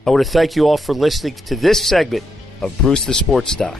I want to thank you all for listening to this segment of Bruce the Sports Doc.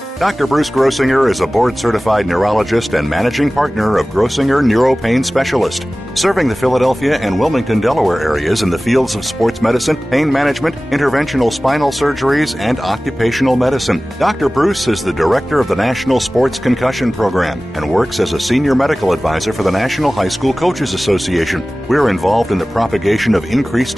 Dr. Bruce Grossinger is a board certified neurologist and managing partner of Grossinger Neuropain Specialist, serving the Philadelphia and Wilmington, Delaware areas in the fields of sports medicine, pain management, interventional spinal surgeries, and occupational medicine. Dr. Bruce is the director of the National Sports Concussion Program and works as a senior medical advisor for the National High School Coaches Association. We're involved in the propagation of increased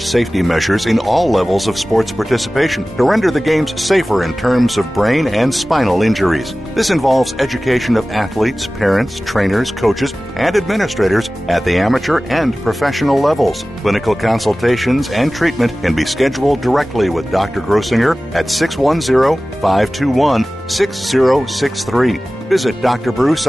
safety measures in all levels of sports participation to render the games safer in terms of brain and spinal injuries. This involves education of athletes, parents, trainers, coaches, and administrators at the amateur and professional levels. Clinical consultations and treatment can be scheduled directly with Dr. Grossinger at 610 521 6063. Visit Dr. Bruce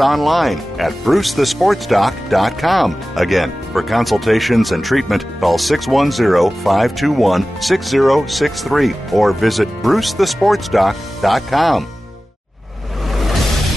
online at brucethesportsdoc.com. Again, for consultations and treatment, call 610 521 6063 or visit brucethesportsdoc.com.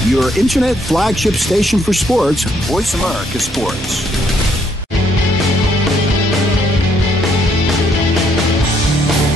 Your internet flagship station for sports. Voice America Sports.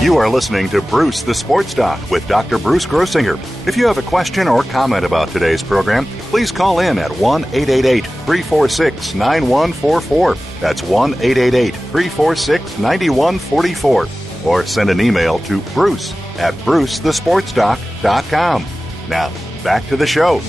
You are listening to Bruce the Sports Doc with Dr. Bruce Grossinger. If you have a question or comment about today's program, please call in at 1 888 346 9144. That's 1 888 346 9144. Or send an email to bruce at brucethesportsdoc.com. Now, back to the show.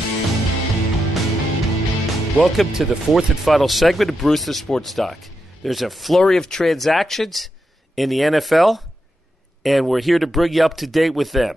Welcome to the fourth and final segment of Bruce the Sports Doc. There's a flurry of transactions in the NFL, and we're here to bring you up to date with them.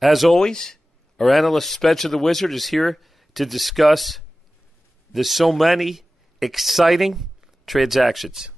As always, our analyst Spencer the Wizard is here to discuss the so many exciting transactions.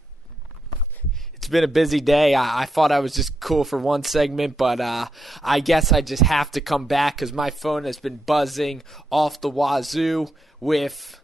Been a busy day. I, I thought I was just cool for one segment, but uh, I guess I just have to come back because my phone has been buzzing off the wazoo with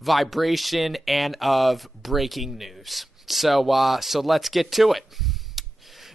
vibration and of breaking news. So, uh, so let's get to it.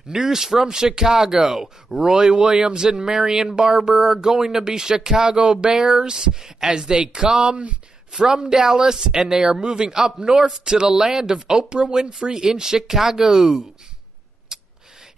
News from Chicago. Roy Williams and Marion Barber are going to be Chicago Bears as they come from Dallas and they are moving up north to the land of Oprah Winfrey in Chicago.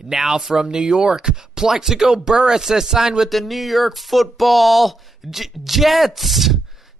Now from New York, Plaxico Burress has signed with the New York Football J- Jets.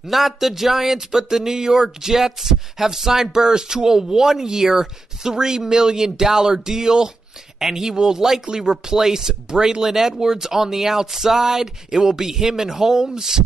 Not the Giants, but the New York Jets have signed Burress to a one year, $3 million deal. And he will likely replace Braylon Edwards on the outside. It will be him and Holmes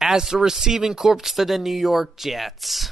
as the receiving corps for the New York Jets.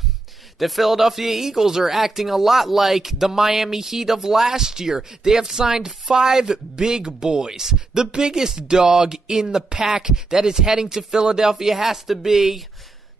The Philadelphia Eagles are acting a lot like the Miami Heat of last year. They have signed five big boys. The biggest dog in the pack that is heading to Philadelphia has to be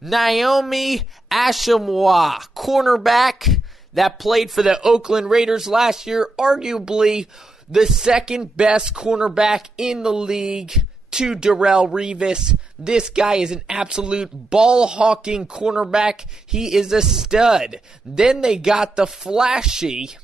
Nnamdi Asomugha, cornerback that played for the Oakland Raiders last year, arguably the second best cornerback in the league to Darrelle Revis. This guy is an absolute ball hawking cornerback. He is a stud. Then they got the flashy,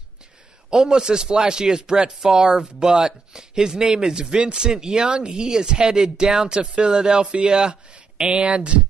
almost as flashy as Brett Favre, but his name is Vincent Young. He is headed down to Philadelphia and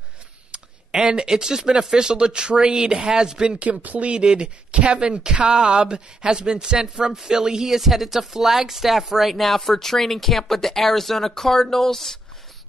and it's just been official. The trade has been completed. Kevin Kolb has been sent from Philly. He is headed to Flagstaff right now for training camp with the Arizona Cardinals.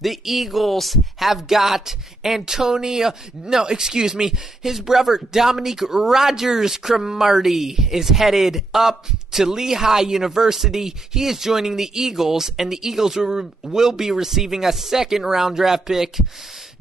The Eagles have got Antonio, no, excuse me, his brother Dominique Rodgers Cromartie is headed up to Lehigh University. He is joining the Eagles, and the Eagles will be receiving a second round draft pick.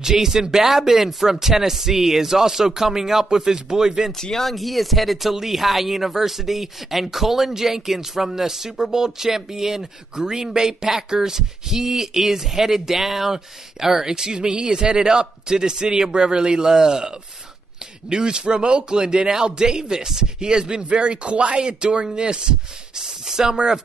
Jason Babin from Tennessee is also coming up with his boy Vince Young. He is headed to Lehigh University. And Cullen Jenkins from the Super Bowl champion Green Bay Packers, he is headed down, or excuse me, he is headed up to the city of Brotherly Love. News from Oakland and Al Davis. He has been very quiet during this summer of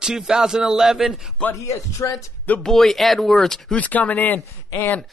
2011, but he has Trent the boy Edwards who's coming in and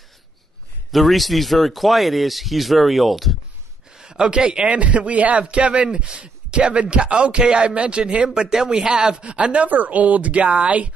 the reason he's very quiet is he's very old. Okay, and we have Kevin. Kevin. Okay, I mentioned him, but then we have another old guy,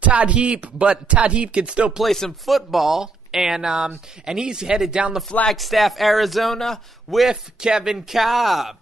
Todd Heap. But Todd Heap can still play some football, and um, and he's headed down the Flagstaff, Arizona, with Kevin Kolb.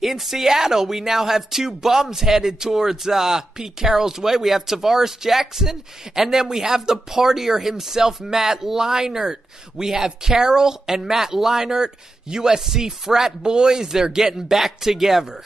In Seattle, we now have two bums headed towards uh, Pete Carroll's way. We have Tarvaris Jackson, and then we have the partier himself, Matt Leinart. We have Carroll and Matt Leinart, USC frat boys. They're getting back together.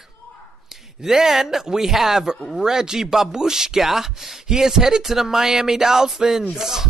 Then we have Reggie Babushka. He is headed to the Miami Dolphins.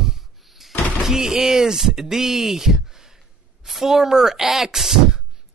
He is the former ex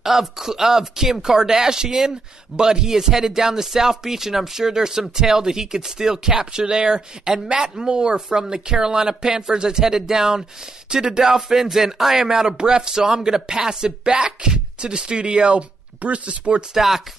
of of Kim Kardashian, but he is headed down the South Beach, and I'm sure there's some tail that he could still capture there. And Matt Moore from the Carolina Panthers is headed down to the Dolphins, and I am out of breath, so I'm gonna pass it back to the studio. Bruce the Sports Doc,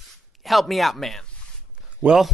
help me out, man. Well,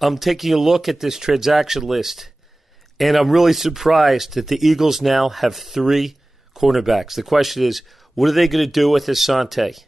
I'm taking a look at this transaction list, and I'm really surprised that the Eagles now have three cornerbacks. The question is what are they going to do with Asante?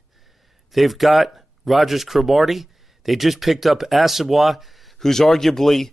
They've got Rodgers Cromartie. They just picked up Asomugha, who's arguably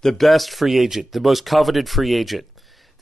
the best free agent, the most coveted free agent.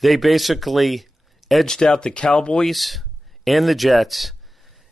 They basically edged out the Cowboys and the Jets.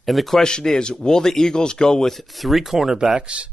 And the question is will the Eagles go with three cornerbacks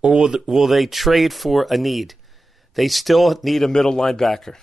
or will, will they trade for a need? They still need a middle linebacker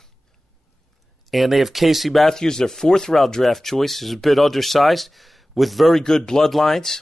and they have Casey Matthews, their fourth round draft choice, is a bit undersized with very good bloodlines,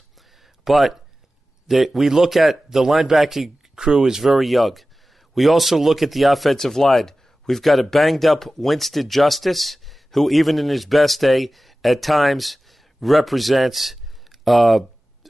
but they, we look at the linebacking crew is very young. We also look at the offensive line. We've got a banged up Winston Justice, who even in his best day at times represents uh,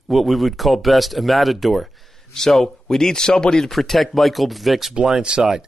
what we would call best a matador. So we need somebody to protect Michael Vick's blind side.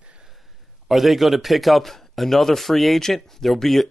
Are they going to pick up another free agent? There will be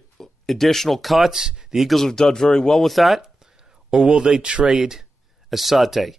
additional cuts. The Eagles have done very well with that. Or will they trade Asante?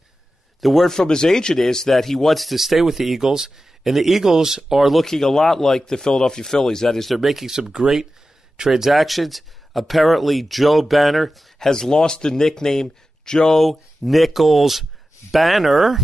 The word from his agent is that he wants to stay with the Eagles, and the Eagles are looking a lot like the Philadelphia Phillies. That is, they're making some great transactions. Apparently, Joe Banner has lost the nickname Joe Nichols Banner.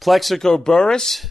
Plaxico Burress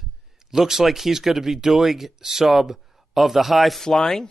looks like he's going to be doing some of the high flying,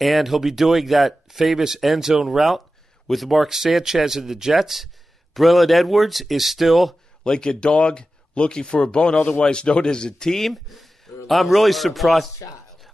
and he'll be doing that famous end zone route with Mark Sanchez and the Jets. Braylon Edwards is still like a dog looking for a bone, otherwise known as a team. I'm really surprised.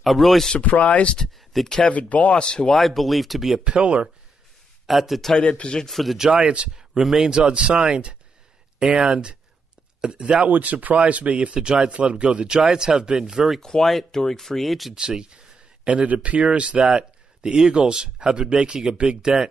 I'm really surprised that Kevin Boss, who I believe to be a pillar at the tight end position for the Giants, remains unsigned, and that would surprise me if the Giants let him go. The Giants have been very quiet during free agency, and it appears that the Eagles have been making a big dent.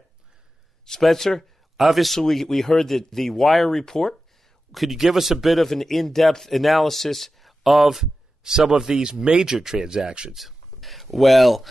Spencer, obviously, we, we heard the, the Wire report. Could you give us a bit of an in depth analysis of some of these major transactions? Well,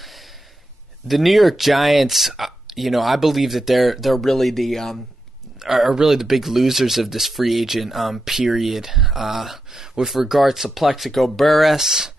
the New York Giants, uh, you know, I believe that they're they're really the um, are really the big losers of this free agent um, period. Uh, with regards to Plaxico Burress,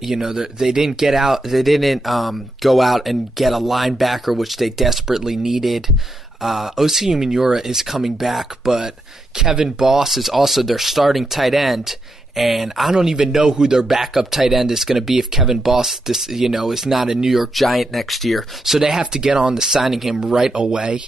you know, they didn't get out, they didn't um, go out and get a linebacker, which they desperately needed. Uh, Osi Umenyiora is coming back, but Kevin Boss is also their starting tight end, and I don't even know who their backup tight end is going to be if Kevin Boss, this, you know, is not a New York Giant next year. So they have to get on to signing him right away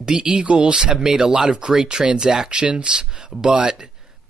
the Eagles have made a lot of great transactions, but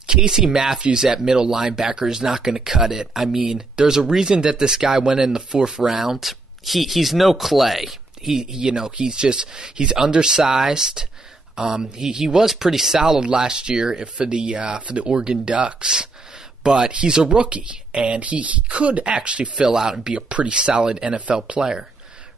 Casey Matthews at middle linebacker is not going to cut it. I mean, there's a reason that this guy went in the fourth round. He he's no Clay. He you know he's just he's undersized. Um, he he was pretty solid last year for the uh, for the Oregon Ducks, but he's a rookie and he, he could actually fill out and be a pretty solid NFL player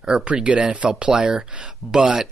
or a pretty good NFL player. But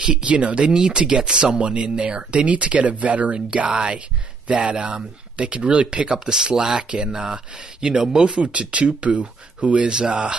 he, you know, they need to get someone in there. They need to get a veteran guy that um, they could really pick up the slack. And uh, you know, Mofu Tatupu, who is uh,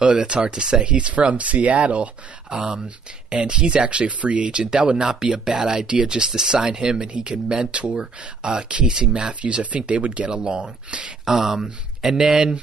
oh, that's hard to say. He's from Seattle, um, and he's actually a free agent. That would not be a bad idea just to sign him, and he can mentor uh, Casey Matthews. I think they would get along. Um, and then,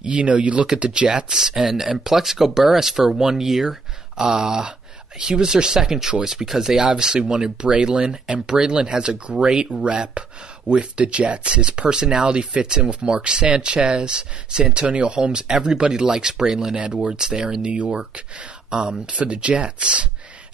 you know, you look at the Jets and and Plaxico Burress for one year. Uh, he was their second choice because they obviously wanted Braylon, and Braylon has a great rep with the Jets. His personality fits in with Mark Sanchez, Santonio Holmes. Everybody likes Braylon Edwards there in New York um, for the Jets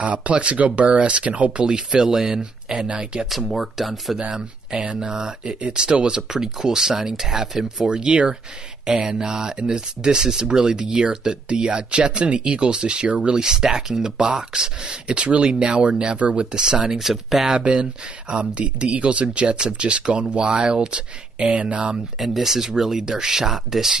uh, Plaxico Burress can hopefully fill in and uh, get some work done for them. And uh, it, it, still was a pretty cool signing to have him for a year. And uh, and this this is really the year that the uh, Jets and the Eagles this year are really stacking the box. It's really now or never with the signings of Babin. Um, the the Eagles and Jets have just gone wild, and um, and this is really their shot this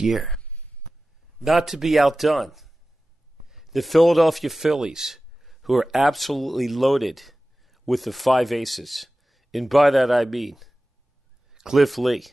year. Not to be outdone, the Philadelphia Phillies who are absolutely loaded with the five aces. And by that I mean Cliff Lee,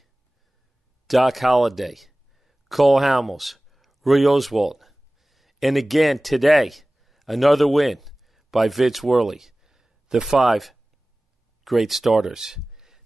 Doc Halladay, Cole Hamels, Roy Oswalt. And again today, another win by Vince Worley. The five great starters.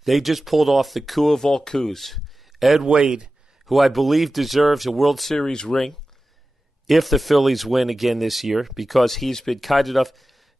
They just pulled off the coup of all coups. Ed Wade, who I believe deserves a World Series ring, if the Phillies win again this year because he's been kind enough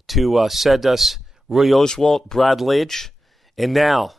to uh, send us Roy Oswalt, Brad Lidge, and now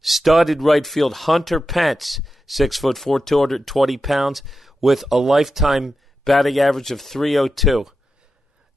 studded right field Hunter Pence, six foot four, 220 pounds, with a lifetime batting average of 302.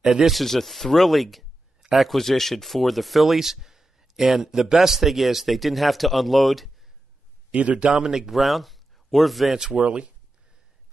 And this is a thrilling acquisition for the Phillies. And the best thing is they didn't have to unload either Domonic Brown or Vance Worley.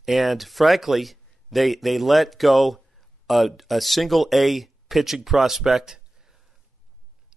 And frankly, they they let go a, a single A pitching prospect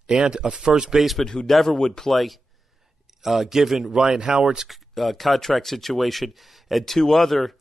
and a first baseman who never would play, uh, given Ryan Howard's uh, contract situation, and two other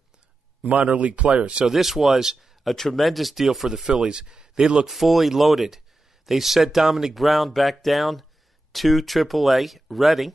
minor league players. So this was a tremendous deal for the Phillies. They look fully loaded. They sent Domonic Brown back down to AAA Reading,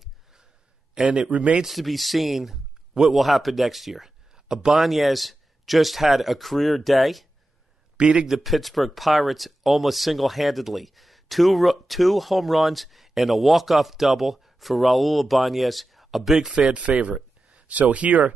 and it remains to be seen what will happen next year. Ibanez just had a career day, beating the Pittsburgh Pirates almost single handedly. Two, two home runs and a walk off double for Raul Ibanez, a big fan favorite. So here,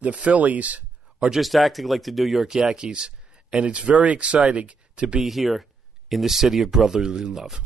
the Phillies are just acting like the New York Yankees, and it's very exciting to be here in the city of brotherly love.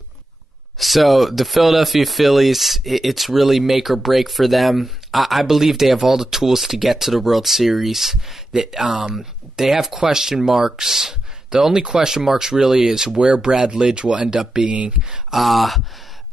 So the Philadelphia Phillies, it's really make or break for them. I, believe they have all the tools to get to the World Series. That um, they have question marks. The only question marks really is where Brad Lidge will end up being. Uh,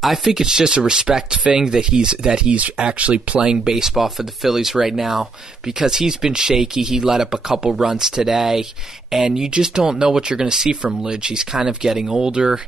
I think it's just a respect thing that he's that he's actually playing baseball for the Phillies right now because he's been shaky. He let up a couple runs today, and you just don't know what you're going to see from Lidge. He's kind of getting older,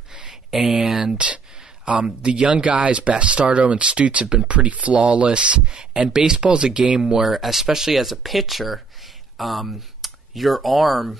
and um, the young guys, Bastardo and Stutes, have been pretty flawless. And baseball's a game where, especially as a pitcher, um, your arm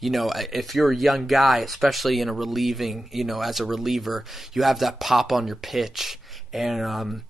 you know, if you're a young guy, especially in a relieving, you know, as a reliever, you have that pop on your pitch. And um,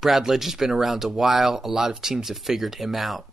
Brad Lidge has been around a while. A lot of teams have figured him out.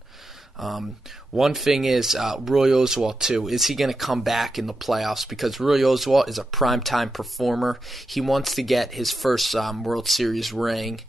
Um, one thing is uh, Roy Oswalt too. Is he going to come back in the playoffs? Because Roy Oswalt is a primetime performer. He wants to get his first um, World Series ring,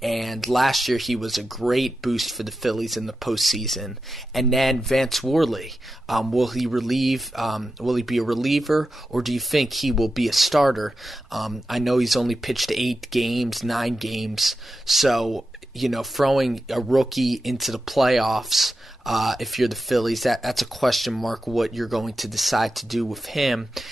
and last year he was a great boost for the Phillies in the postseason. And then Vance Worley, um, will he relieve? Um, will he be a reliever, or do you think he will be a starter? Um, I know he's only pitched eight games, nine games, so you know, throwing a rookie into the playoffs uh, if you're the Phillies, that that's a question mark. What you're going to decide to do with him,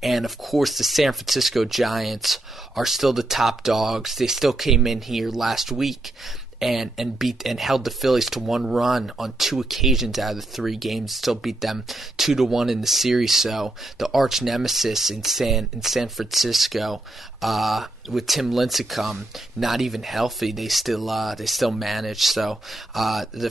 and of course, the San Francisco Giants are still the top dogs. They still came in here last week and and beat and held the Phillies to one run on two occasions out of the three games. Still beat them two to one in the series. So the arch nemesis in San in San Francisco uh, with Tim Lincecum not even healthy, they still uh, they still manage. So uh, the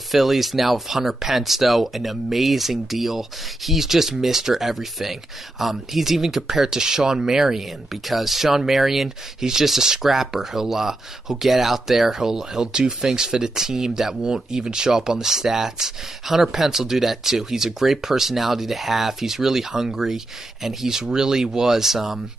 Phillies now with Hunter Pence though an amazing deal. He's just Mister Everything. Um, he's even compared to Shawn Marion because Shawn Marion he's just a scrapper. He'll uh, he'll get out there. He'll he'll do things for the team that won't even show up on the stats. Hunter Pence will do that too. He's a great personality to have. He's really hungry and he's really was. Um,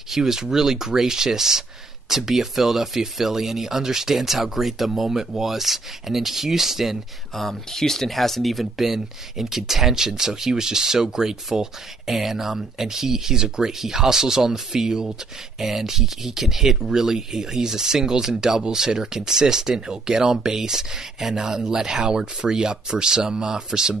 he was really gracious to be a Philadelphia Philly, and he understands how great the moment was. And in Houston, um, Houston hasn't even been in contention, so he was just so grateful. And um, and he he's a great he hustles on the field, and he he can hit really. He, he's a singles and doubles hitter, consistent. He'll get on base and, uh, and let Howard free up for some uh, for some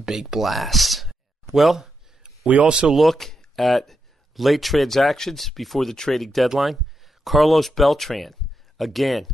big blasts. Well, we also look at late transactions before the trading deadline. Carlos Beltran, again,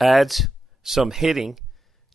adds some hitting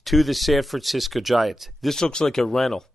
to the San Francisco Giants. This looks like a rental.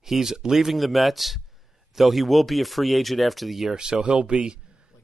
He's leaving the Mets, though he will be a free agent after the year, so he'll be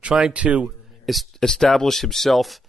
trying to establish himself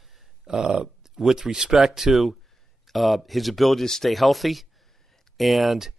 uh, with respect to uh, his ability to stay healthy. And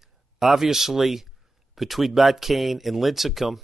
obviously, between Matt Cain and Lincecum,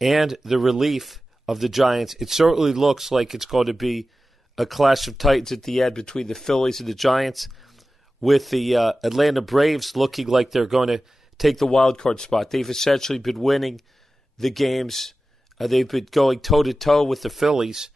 and the relief of the Giants, it certainly looks like it's going to be a clash of titans at the end between the Phillies and the Giants, with the uh, Atlanta Braves looking like they're going to take the wild card spot. They've essentially been winning the games. Uh, they've been going toe to toe with the Phillies.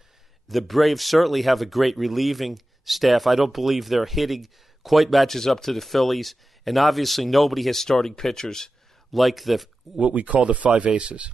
The Braves certainly have a great relieving staff. I don't believe their hitting quite matches up to the Phillies, and obviously nobody has starting pitchers like the what we call the five aces.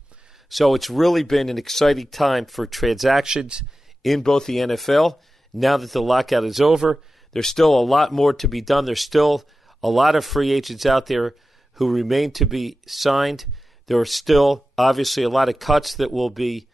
So it's really been an exciting time for transactions in both the NFL. Now that the lockout is over, there's still a lot more to be done. There's still a lot of free agents out there who remain to be signed. There are still obviously a lot of cuts that will be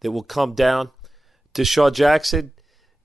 that will come down. DeSean Jackson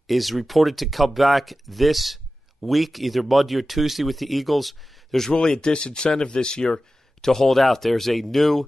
is reported to come back this week, either Monday or Tuesday with the Eagles. There's really a disincentive this year to hold out. There's a new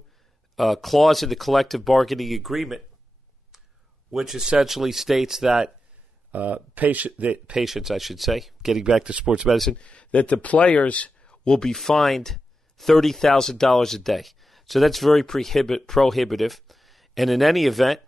uh, clause in the collective bargaining agreement, which essentially states that uh, patient, that patients, I should say, getting back to sports medicine, that the players will be fined thirty thousand dollars a day. So that's very prohibit, prohibitive. And in any event,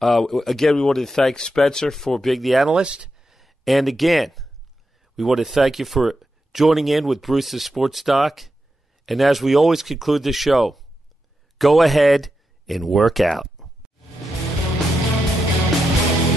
uh, again, we want to thank Spencer for being the analyst, and again, we want to thank you for joining in with Bruce's Sports Doc. And as we always conclude the show, Go ahead and work out.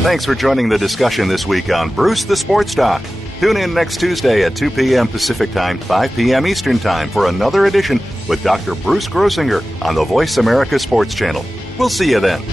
Thanks for joining the discussion this week on Bruce the Sports Doc. Tune in next Tuesday at 2 p.m. Pacific Time, 5 p.m. Eastern Time for another edition with Dr. Bruce Grossinger on the Voice America Sports Channel. We'll see you then.